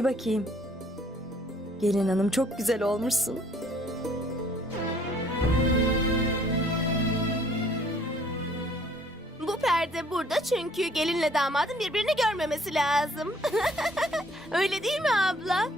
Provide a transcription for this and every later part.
Bir bakayım. Gelin hanım çok güzel olmuşsun. Bu perde burada çünkü gelinle damadın birbirini görmemesi lazım. Öyle değil mi abla?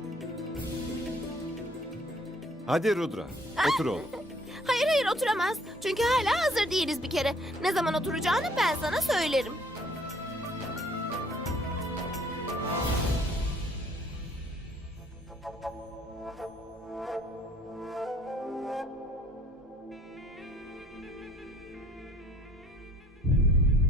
Hadi Rudra, otur oğlum. Hayır hayır oturamaz. Çünkü hala hazır değiliz bir kere. Ne zaman oturacağını ben sana söylerim.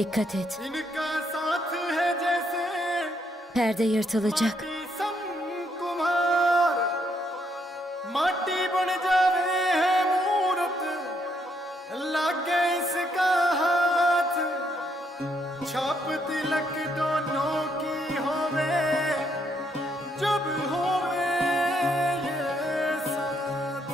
Dikkat et. Perde yırtılacak.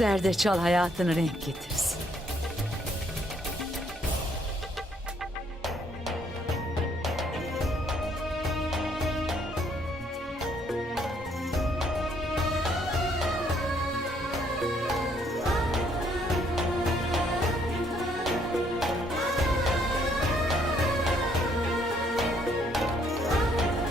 Zerdeçal hayatına renk getirsin.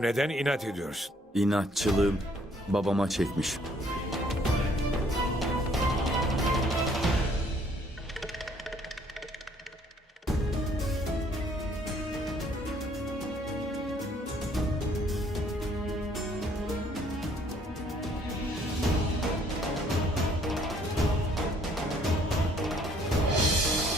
Neden inat ediyorsun? İnatçılığım babama çekmiş.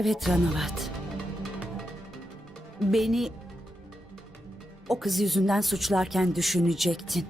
Evet Ranavat. Beni o kız yüzünden suçlarken düşünecektin.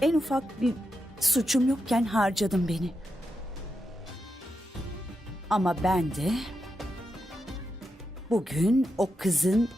En ufak bir suçum yokken harcadın beni. Ama ben de bugün o kızın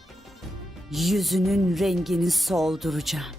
yüzünün rengini solduracağım.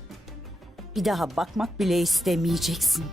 Bir daha bakmak bile istemeyeceksin.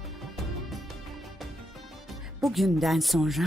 Bugünden sonra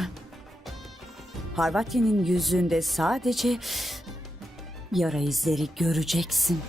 Parvati'nin yüzünde sadece yara izleri göreceksin.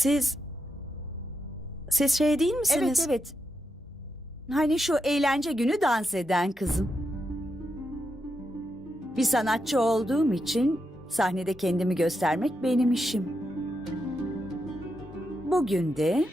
Siz... Siz şey değil misiniz? Evet evet. Hani şu eğlence günü dans eden kızım. Bir sanatçı olduğum için sahnede kendimi göstermek benim işim. Bugün de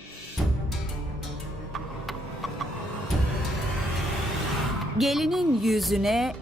gelinin yüzüne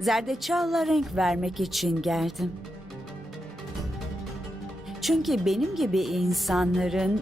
zerdeçalla renk vermek için geldim. Çünkü benim gibi insanların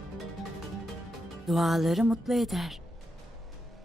duaları mutlu eder.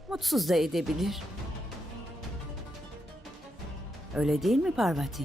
Mutsuz da edebilir. Öyle değil mi Parvati?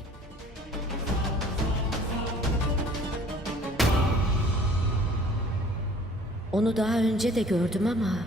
Onu daha önce de gördüm ama...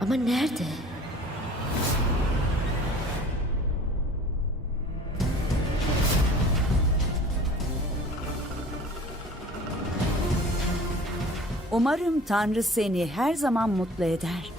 Ama nerede? Umarım Tanrı seni her zaman mutlu eder.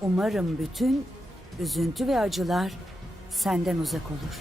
Umarım bütün üzüntü ve acılar senden uzak olur.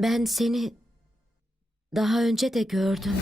Ben seni daha önce de gördüm.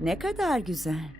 Ne kadar güzel.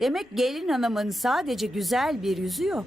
Demek gelin hanımın sadece güzel bir yüzü yok.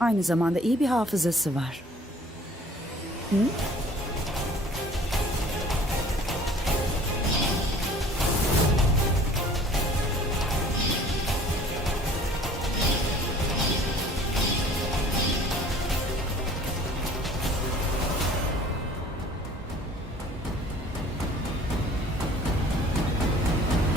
Aynı zamanda iyi bir hafızası var. Hı?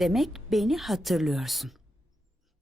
Demek beni hatırlıyorsun.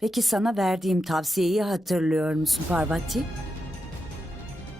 Peki sana verdiğim tavsiyeyi hatırlıyor musun Parvati?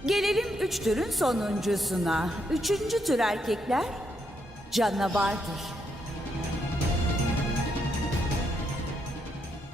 Gelelim üç türün sonuncusuna. Üçüncü tür erkekler canavardır.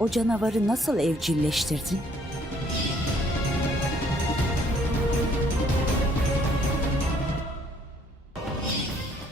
O canavarı nasıl evcilleştirdin?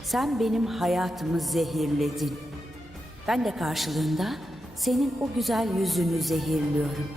Sen benim hayatımı zehirledin. Ben de karşılığında senin o güzel yüzünü zehirliyorum.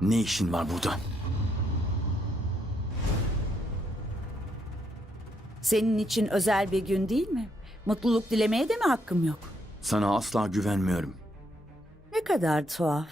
Ne işin var burada? Senin için özel bir gün değil mi? Mutluluk dilemeye de mi hakkım yok? Sana asla güvenmiyorum. Ne kadar tuhaf.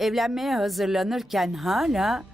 Evlenmeye hazırlanırken hala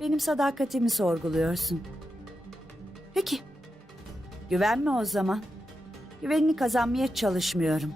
benim sadakatimi sorguluyorsun. Peki. Güvenme o zaman. Güvenini kazanmaya çalışmıyorum.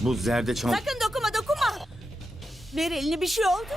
Bu zerdeçal... Sakın dokunma dokunma. Ver elini bir şey oldu.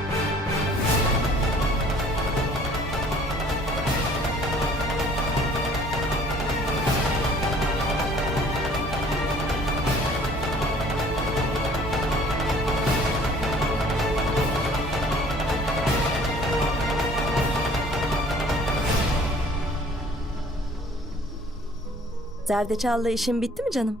Zerdeçal'la işin bitti mi canım?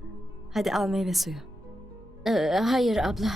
Hadi al meyve suyu. Ee, hayır abla.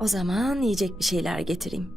O zaman yiyecek bir şeyler getireyim.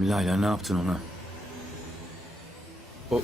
Layla ne yaptın ona? O...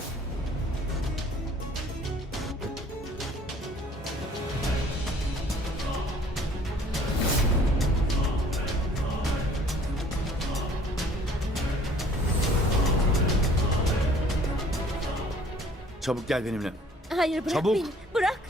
Çabuk gel benimle. Hayır bırak Çabuk. beni. Bırak.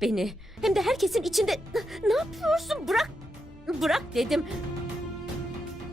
Beni. Hem de herkesin içinde. Ne yapıyorsun? Bırak. Bırak dedim.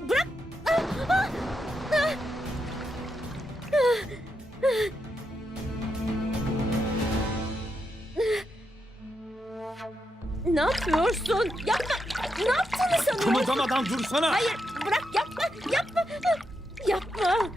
Bırak. Ah, ah, ah. Ne yapıyorsun? Yapma. Ne yaptığını sanıyorsun? Kımıldamadan dursana. Hayır bırak yapma yapma yapma.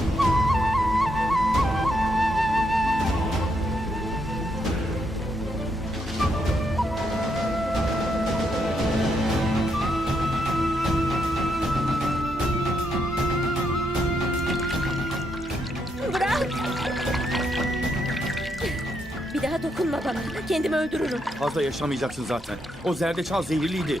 Dokunma bana. Kendimi öldürürüm. Fazla yaşamayacaksın zaten. O zerdeçal zehirliydi.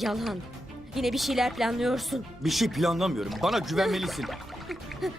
Yalan. Yine bir şeyler planlıyorsun. Bir şey planlamıyorum. Bana güvenmelisin.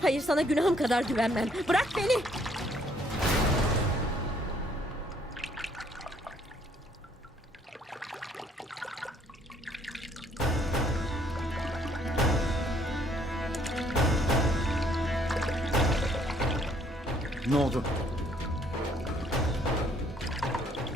Hayır sana günahım kadar güvenmem. Bırak beni.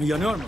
Yanıyor mu?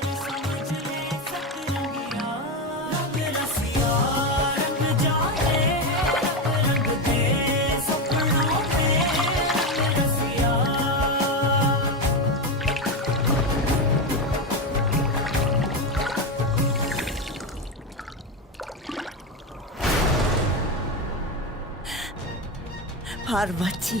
Parvati.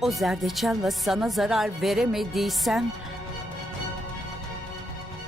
O zerdeçalla sana zarar veremediysem...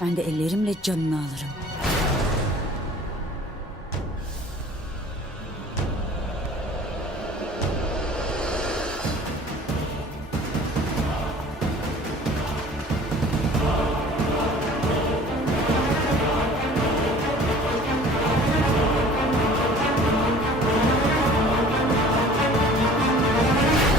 Ben de ellerimle canını alırım.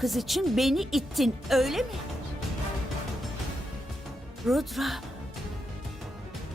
Kız için beni ittin öyle mi? Rudra.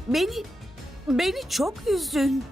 Beni beni çok üzdün.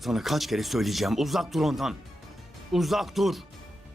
Sana kaç kere söyleyeceğim. Uzak dur ondan. Uzak dur.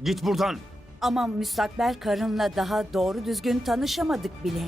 Git buradan. Ama müstakbel karınla daha doğru düzgün tanışamadık bile.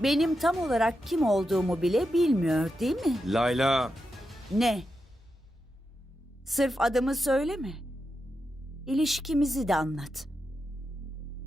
Benim tam olarak kim olduğumu bile bilmiyor değil mi? Layla. Ne? Sırf adımı söyleme. İlişkimizi de anlat.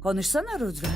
Konuşsana Rudra.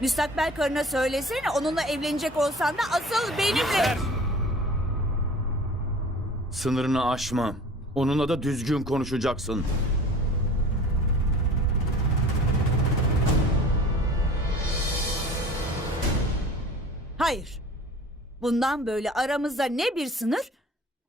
Müstakbel karına söylesene onunla evlenecek olsan da asıl benimle... Sınırını aşma. Onunla da düzgün konuşacaksın. Hayır. Bundan böyle aramızda ne bir sınır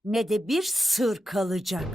ne de bir sır kalacak.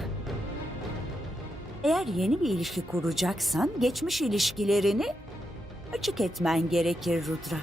Eğer yeni bir ilişki kuracaksan geçmiş ilişkilerini açık etmen gerekir Rudra.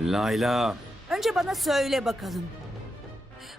Layla. Önce bana söyle bakalım.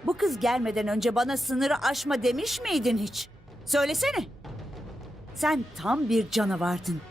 Bu kız gelmeden önce bana sınırı aşma demiş miydin hiç? Söylesene. Sen tam bir canavardın.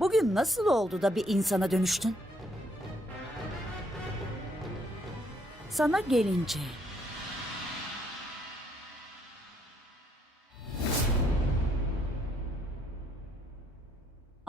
Bugün nasıl oldu da bir insana dönüştün? Sana gelince...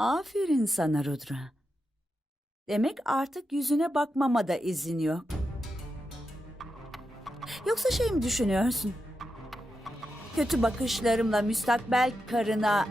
Aferin sana Rudra. Demek artık yüzüne bakmama da izin yok. Yoksa şey mi düşünüyorsun? Kötü bakışlarımla müstakbel karına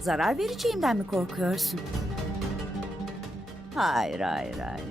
zarar vereceğimden mi korkuyorsun? Hayır, hayır, hayır.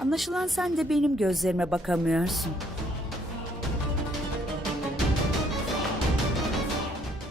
Anlaşılan sen de benim gözlerime bakamıyorsun.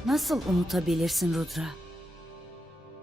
Nasıl unutabilirsin Rudra?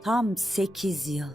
Tam sekiz yıl.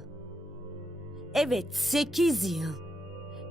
Evet, sekiz yıl.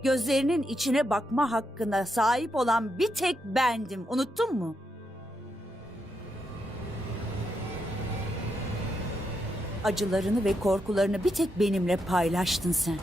Gözlerinin içine bakma hakkına sahip olan bir tek bendim. Unuttun mu? Acılarını ve korkularını bir tek benimle paylaştın sen.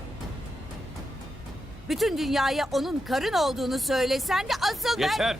Bütün dünyaya onun karın olduğunu söylesen de asıl ben... Yeter.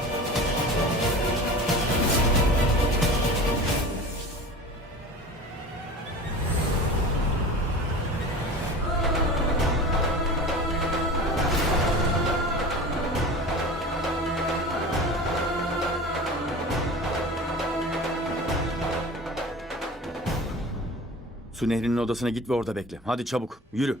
Su Nehri'nin odasına git ve orada bekle. Hadi çabuk, yürü.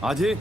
Hadi.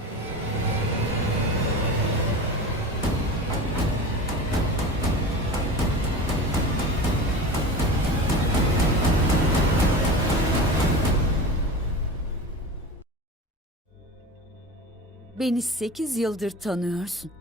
Beni sekiz yıldır tanıyorsun.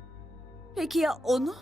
Peki ya onu?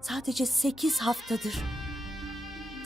Sadece sekiz haftadır.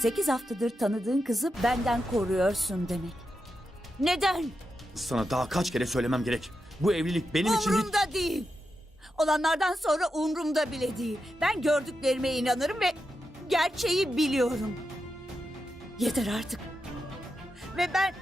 Sekiz haftadır tanıdığın kızı benden koruyorsun demek. Neden? Sana daha kaç kere söylemem gerek. Bu evlilik benim için hiç... Umrumda değil. Olanlardan sonra umrumda bile değil. Ben gördüklerime inanırım ve gerçeği biliyorum. Yeter artık. Ve ben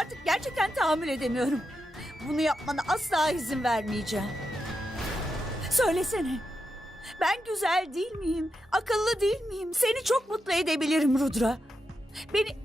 artık gerçekten tahammül edemiyorum. Bunu yapmana asla izin vermeyeceğim. Söylesene. Ben güzel değil miyim? Akıllı değil miyim? Seni çok mutlu edebilirim Rudra. Beni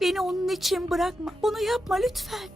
beni onun için bırakma. Bunu yapma lütfen.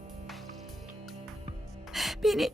Beni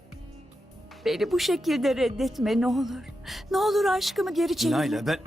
beni bu şekilde reddetme ne olur. Ne olur aşkımı geri çevirme. Layla ben...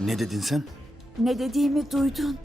Ne dedin sen? Ne dediğimi duydun.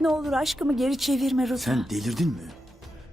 Ne olur aşkımı geri çevirme Rudra. Sen delirdin mi?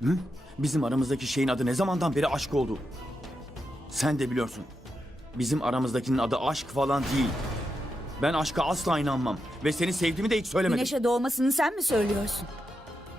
Hı? Bizim aramızdaki şeyin adı ne zamandan beri aşk oldu? Sen de biliyorsun. Bizim aramızdakinin adı aşk falan değil. Ben aşka asla inanmam. Ve seni sevdiğimi de hiç söylemedim. Güneşe doğmasını sen mi söylüyorsun?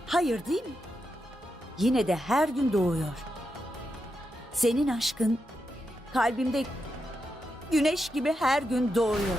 Hayır değil mi? Yine de her gün doğuyor. Senin aşkın kalbimde güneş gibi her gün doğuyor.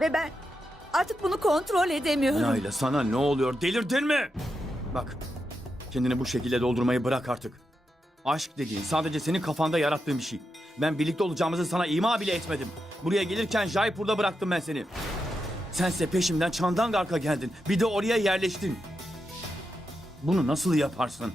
Ve ben artık bunu kontrol edemiyorum. Layla sana ne oluyor? Delirdin mi? Bak, kendini bu şekilde doldurmayı bırak artık. Aşk dediğin sadece senin kafanda yarattığın bir şey. Ben birlikte olacağımızı sana ima bile etmedim. Buraya gelirken Jaipur'da bıraktım ben seni. Sense peşimden Çandangark'a geldin. Bir de oraya yerleştin. Bunu nasıl yaparsın?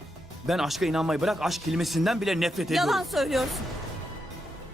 Ben aşka inanmayı bırak aşk kelimesinden bile nefret ediyorum. Yalan söylüyorsun.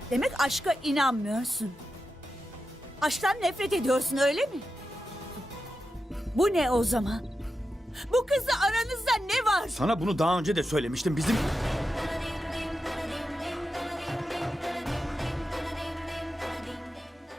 Demek aşka inanmıyorsun. Aşktan nefret ediyorsun öyle mi? Bu ne o zaman? Bu kızla aranızda ne var? Sana bunu daha önce de söylemiştim. Bizim...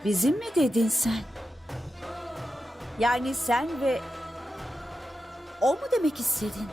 Bizim mi dedin sen? Yani sen ve o mu demek istedin?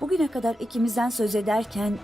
Bugüne kadar ikimizden söz ederken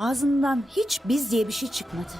ağzından hiç biz diye bir şey çıkmadı.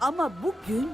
Ama bugün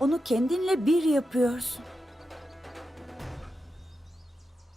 onu kendinle bir yapıyorsun.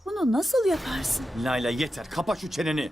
Bunu nasıl yaparsın? Layla yeter kapa şu çeneni.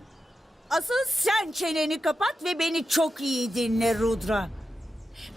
Asıl sen çeneni kapat ve beni çok iyi dinle Rudra.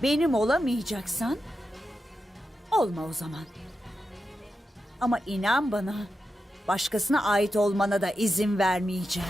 Benim olamayacaksan olma o zaman. Ama inan bana başkasına ait olmana da izin vermeyeceğim.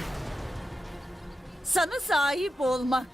Sana sahip olmak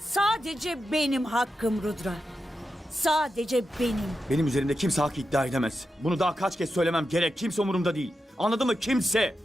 sadece benim hakkım Rudra. Sadece benim. Benim üzerimde kimse hak iddia edemez. Bunu daha kaç kez söylemem gerek. Kimse umurumda değil. Anladın mı? Kimse.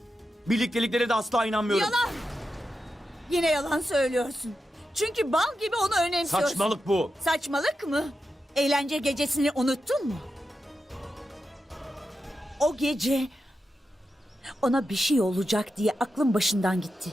Birlikteliklere de asla inanmıyorum. Yalan! Yine yalan söylüyorsun. Çünkü bal gibi onu önemsiyorsun. Saçmalık bu. Saçmalık mı? Eğlence gecesini unuttun mu? O gece ona bir şey olacak diye aklım başından gitti.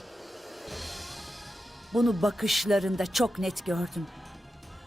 Bunu bakışlarında çok net gördüm.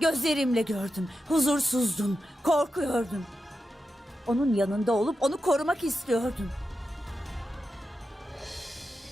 Gözlerimle gördüm. Huzursuzdun, korkuyordun. Onun yanında olup onu korumak istiyordun.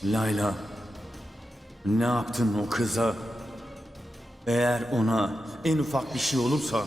Layla. Ne yaptın o kıza? Eğer ona en ufak bir şey olursa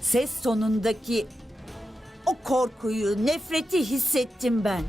Ses tonundaki o korkuyu, nefreti hissettim ben.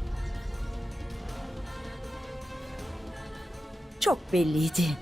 Çok belliydi.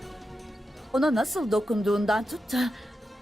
Ona nasıl dokunduğundan tut da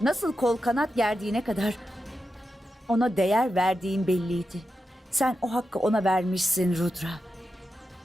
nasıl kol kanat gerdiğine kadar ona değer verdiğin belliydi. Sen o hakkı ona vermişsin Rudra.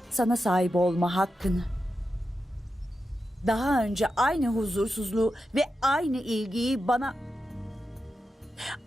Sana sahip olma hakkını. Daha önce aynı huzursuzluğu ve aynı ilgiyi bana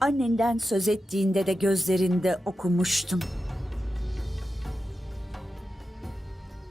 Annenden söz ettiğinde de gözlerinde okumuştum.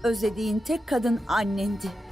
Özlediğin tek kadın annendi.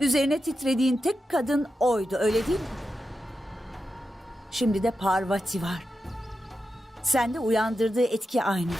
Üzerine titrediğin tek kadın oydu, öyle değil mi? Şimdi de Parvati var. Sende uyandırdığı etki aynı.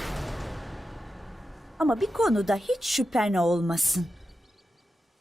Ama bir konuda hiç şüphen olmasın.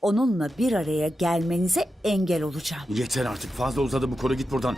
Onunla bir araya gelmenize engel olacağım. yeter artık fazla uzadı bu konu git buradan.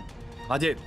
Hadi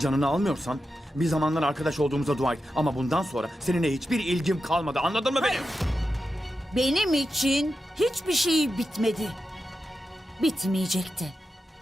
canını almıyorsan bir zamanlar arkadaş olduğumuza dua et. Ama bundan sonra seninle hiçbir ilgim kalmadı anladın mı beni? Benim için hiçbir şey bitmedi. Bitmeyecekti.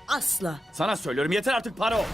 Asla. Sana söylüyorum yeter artık Paro.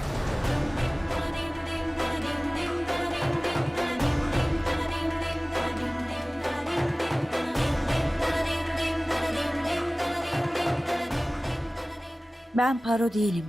Ben Paro değilim.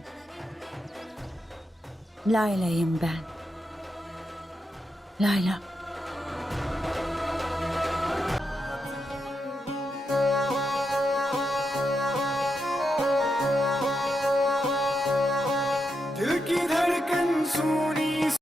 Layla'yım ben. Layla.